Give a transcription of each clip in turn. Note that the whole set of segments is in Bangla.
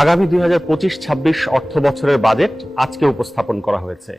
আগামী দুই হাজার পঁচিশ, ছাব্বিশ অর্থ বছরের বাজেট আজকে উপস্থাপন করা হয়েছে।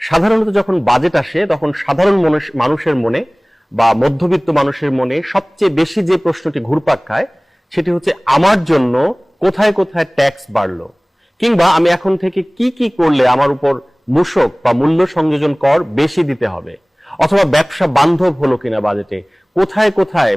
সাধারণত যখন বাজেট আসে, তখন সাধারণ মানুষের মনে বা মধ্যবিত্ত মানুষের মনে সবচেয়ে বেশি যে প্রশ্নটি ঘুরপাক খায়, সেটি হচ্ছে, আমার জন্য কোথায় কোথায় ট্যাক্স বাড়লো? কিংবা, আমি এখন থেকে কি কি করলে আমার উপর মূসক বা মূল্য সংযোজন কর বেশি দিতে হবে? অথবা, ব্যবসা বান্ধব হলো কিনা বাজেটে? কোথায় কোথায়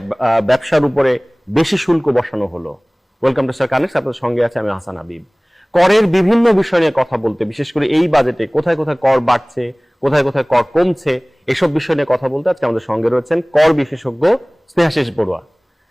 ব্যবসার উপরে বেশি শুল্ক বসানো হলো? ওয়েলকাম টু স্যার কানেক্ট আপনাদের সঙ্গে আছে আমি হাসান হাবিব। করের বিভিন্ন বিষয় নিয়ে কথা বলতে বিশেষ করে এই বাজেটে কোথায় কোথায় কর বাড়ছে কোথায় কোথায় কর কমছে এসব বিষয় নিয়ে কথা বলতে আজকে আমাদের সঙ্গে রয়েছেন কর বিশেষজ্ঞ স্নেহাশিস বড়ুয়া।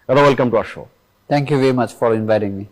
দাদা welcome to our show Thank you very much for inviting me.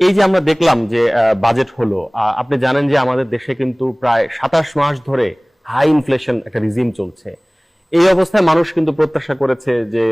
এই যে আমরা দেখলাম যে বাজেট হলো আপনি জানেন যে আমাদের দেশে কিন্তু প্রায় সাতাশ মাস ধরে হাই ইনফ্লেশন একটা রিজিম চলছে। এই অবস্থায় মানুষ কিন্তু প্রত্যাশা করেছে যে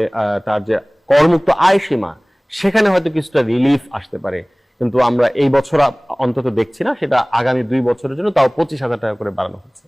তার যে করমুক্ত আয় সীমা সেখানে হয়তো কিছুটা রিলিফ আসতে পারে। কিন্তু আমরা এই বছর অন্তত দেখছি না, সেটা আগামী দুই বছরের জন্য তাও পঁচিশ হাজার টাকা করে বাড়ানো হচ্ছে।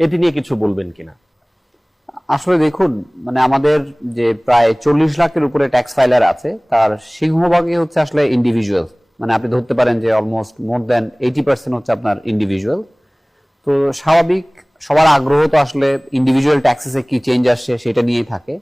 এটি নিয়ে কিছু বলবেন কিনা? আসলে দেখুন মানে আমাদের যে প্রায় চল্লিশ লাখের উপরে ট্যাক্স ফাইলার আছে, তার সিংহভাগই হচ্ছে আসলে ইন্ডিভিজুয়াল মানে আপনি ধরতে পারেন যে অলমোস্ট মোর দেন এইটি পার্সেন্ট হচ্ছে আপনার ইন্ডিভিজুয়াল তো স্বাভাবিক, সবার আগ্রহ তো আসলে ইন্ডিভিজুয়াল ট্যাক্সেসে কি চেঞ্জ আসছে সেটা নিয়েই থাকে।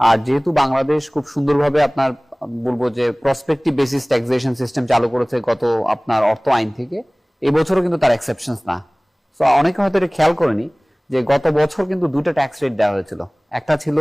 আর যেহেতু বাংলাদেশ খুব সুন্দরভাবে আপনার বলব যে প্রসপেক্টিভ বেসিস ট্যাক্সেশন সিস্টেম চালু করেছে গত আপনার অর্থ আইন থেকে এবছরও কিন্তু তার এক্সেপশনস না। সো অনেকে হয়তো এটা খেয়াল করেনি যে গত বছর কিন্তু দুটো ট্যাক্স রেট দেওয়া হয়েছিল। একটা ছিল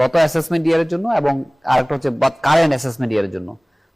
গত অ্যাসেসমেন্ট ইয়ারের জন্য এবং আরেকটা হচ্ছে কারেন্ট অ্যাসেসমেন্ট ইয়ারের জন্য।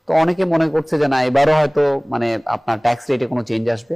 তো অনেকে মনে করছে যে না, এবারও হয়তো মানে আপনার ট্যাক্স রেটে কোনো চেঞ্জ আসবে।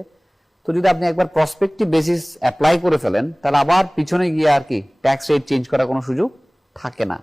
তো যদি আপনি একবার প্রসপেক্টিভ বেসিস অ্যাপ্লাই করে ফেলেন, তাহলে আবার পিছনে গিয়ে আর কি ট্যাক্স রেট চেঞ্জ করার কোনো সুযোগ থাকে না।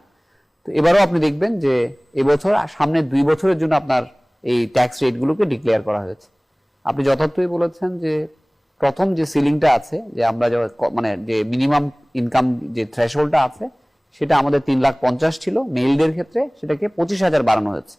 তো এবারও আপনি দেখবেন যে এবছর আর সামনে দুই বছরের জন্য আপনার এই ট্যাক্স রেটগুলোকে ডিক্লেয়ার করা হয়েছে। আপনি যথার্থই বলেছেন যে প্রথম যে সিলিংটা আছে, যে আমরা যে মানে যে মিনিমাম ইনকাম যে থ্রেশহোল্ডটা আছে, সেটা আমাদের তিন লাখ পঞ্চাশ ছিল। মেইলদের ক্ষেত্রে সেটাকে পঁচিশ হাজার বাড়ানো হয়েছে।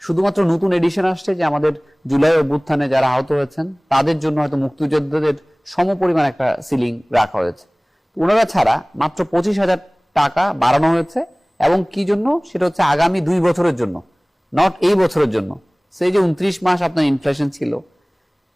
শুধুমাত্র নতুন এডিশন আসছে যে আমাদের জুলাই অভ্যুত্থানে যারা আহত হয়েছেন, তাদের জন্য হয়তো মুক্তিযোদ্ধাদের সমপরিমাণ একটা সিলিং রাখা হয়েছে। ওনারা ছাড়া মাত্র পঁচিশ হাজার টাকা বাড়ানো হয়েছে। এবং কি জন্য? সেটা হচ্ছে আগামী দুই বছরের জন্য নট এই বছরের জন্য। সেই যে উনত্রিশ মাস আপনার ইনফ্লেশন ছিল,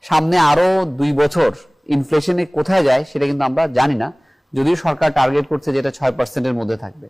সামনে আরও দুই বছর ইনফ্লেশনে কোথায় যায় সেটা কিন্তু আমরা জানি না। যদিও সরকার টার্গেট করছে যেটা ছয় পার্সেন্টের মধ্যে থাকবে।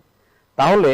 তাহলে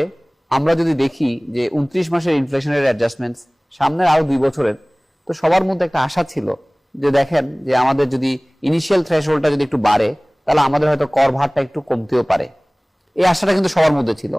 আমরা যদি দেখি যে উনত্রিশ মাসের ইনফ্লেশনের অ্যাডজাস্টমেন্ট সামনের আরও দুই বছরের, তো সবার মধ্যে একটা আশা ছিল যে দেখেন যে আমাদের যদি ইনিশিয়াল থ্রেশহোল্ডটা যদি একটু বাড়ে, তাহলে আমাদের হয়তো কর ভারটা একটু কমতেও পারে। এই আশাটা কিন্তু সবার মধ্যে ছিল।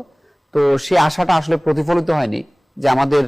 তো সেই আশাটা আসলে প্রতিফলিত হয়নি যে আমাদের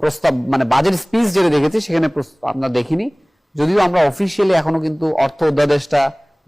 প্রস্তাব মানে বাজেট স্পিচ যেটা দেখেছি সেখানে আমরা দেখিনি। যদিও আমরা অফিসিয়ালি এখনও কিন্তু অর্থ অধ্যাদেশটা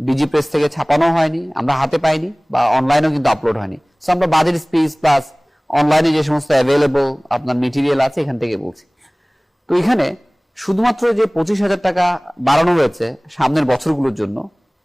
ডিজি প্রেস থেকে ছাপানো হয়নি, আমরা হাতে পাইনি বা অনলাইনেও কিন্তু আপলোড হয়নি। সো আমরা বাজেট স্পিচ প্লাস অনলাইনে যে সমস্ত অ্যাভেলেবল আপনার মেটেরিয়াল আছে এখান থেকে বলছি। তো এখানে শুধুমাত্র যে পঁচিশ হাজার টাকা বাড়ানো হয়েছে সামনের বছরগুলোর জন্য,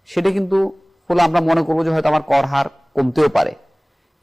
সেটা কিন্তু হলে আমরা মনে করব যে হয়তো আমার কর হার কমতেও পারে।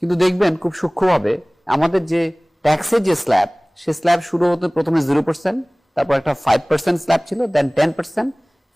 কিন্তু দেখবেন খুব সূক্ষ্মভাবে আমাদের যে ট্যাক্সের যে স্ল্যাব সে স্ল্যাব শুরু হতে প্রথমে জিরো পার্সেন্ট তারপর একটা ফাইভ পার্সেন্ট স্ল্যাব ছিল then ten percent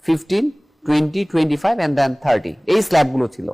fifteen twenty twenty five and then thirty এই স্ল্যাবগুলো ছিল।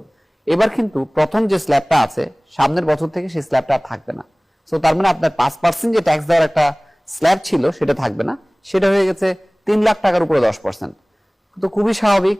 এবার কিন্তু প্রথম যে স্ল্যাবটা আছে, সামনের বছর থেকে সেই স্ল্যাবটা থাকবে না। সো তার মানে আপনার পাঁচ পার্সেন্ট যে ট্যাক্স দেওয়ার একটা স্ল্যাব ছিল, সেটা থাকবে না। সেটা হয়ে গেছে তিন লাখ টাকার উপরে দশ পার্সেন্ট তো খুবই স্বাভাবিক।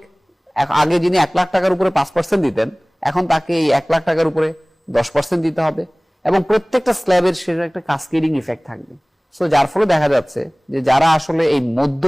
আগে যিনি এক লাখ টাকার উপরে পাঁচ পার্সেন্ট দিতেন, এখন তাকে এই এক লাখ টাকার উপরে দশ পার্সেন্ট দিতে হবে এবং প্রত্যেকটা স্ল্যাবের সেটা একটা কাস্কেডিং ইফেক্ট থাকবে। সো যার ফলে দেখা যাচ্ছে যে যারা আসলে এই মধ্য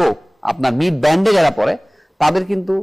আপনার মিড ব্যান্ডে যারা পড়ে, তাদের কিন্তু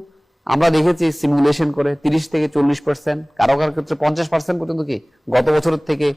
আমরা দেখেছি সিমুলেশন করে তিরিশ থেকে চল্লিশ পার্সেন্ট কারও কারও ক্ষেত্রে পঞ্চাশ পার্সেন্ট পর্যন্ত কি গত বছরের থেকে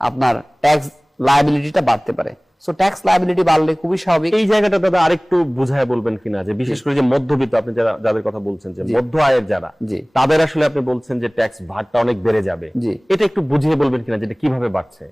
আপনার ট্যাক্স লায়াবিলিটিটা বাড়তে পারে। সো ট্যাক্স লায়াবিলিটি বাড়লে খুবই স্বাভাবিক। এই জায়গাটা দাদা আরেকটু বুঝায় বলবেন কিনা যে বিশেষ করে যে মধ্যবিত্ত আপনি যারা যাদের কথা বলছেন যে মধ্য আয়ের যারা তাদের আসলে আপনি বলছেন যে ট্যাক্স ভারটা অনেক বেড়ে যাবে। এটা একটু বুঝিয়ে বলবেন কিনা যেটা কীভাবে বাড়ছে?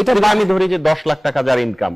এটা আমি ধরি যে দশ লাখ টাকা যার ইনকাম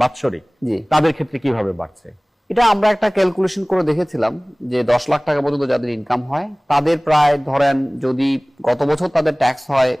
বাৎসরিক জি। তাদের ক্ষেত্রে কীভাবে বাড়ছে? এটা আমরা একটা ক্যালকুলেশন করে দেখেছিলাম যে দশ লাখ টাকা পর্যন্ত যাদের ইনকাম হয় তাদের প্রায় ধরেন যদি গত বছর তাদের ট্যাক্স হয়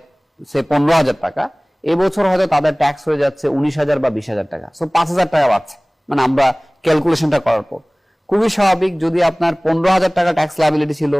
সে পনেরো হাজার টাকা এবছর হয়তো তাদের ট্যাক্স হয়ে যাচ্ছে উনিশ হাজার বা বিশ হাজার টাকা। সো পাঁচ হাজার টাকা বাড়ছে। মানে আমরা ক্যালকুলেশনটা করার পর। খুবই স্বাভাবিক, যদি আপনার পনেরো হাজার টাকা ট্যাক্স লাইবিলিটি ছিল,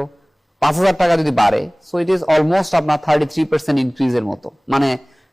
পাঁচ হাজার টাকা যদি বাড়ে সো ইট ইজ অলমোস্ট আপনার থার্টি থ্রি পার্সেন্ট ইনক্রিজের মতো। মানে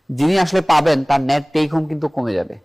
যিনি আসলে পাবেন, তার নেট টেক হোম কিন্তু কমে যাবে।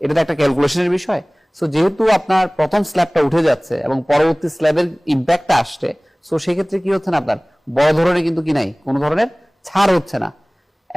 এটা তো একটা ক্যালকুলেশনের বিষয়। সো যেহেতু আপনার প্রথম স্ল্যাবটা উঠে যাচ্ছে এবং পরবর্তী স্ল্যাবের ইম্প্যাক্টটা আসছে সো সেক্ষেত্রে কি হচ্ছে না আপনার? বড় ধরনের কিন্তু কি নাই? কোনো ধরনের ছাড় হচ্ছে না।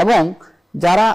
এবং যারা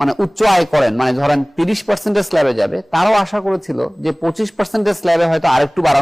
মানে উচ্চ আয় করেন মানে ধরেন তিরিশ পার্সেন্টের স্ল্যাবে যাবে, তারাও আশা করেছিল যে পঁচিশ পার্সেন্টের স্ল্যাবে হয়তো আরেকটু বাড়ানো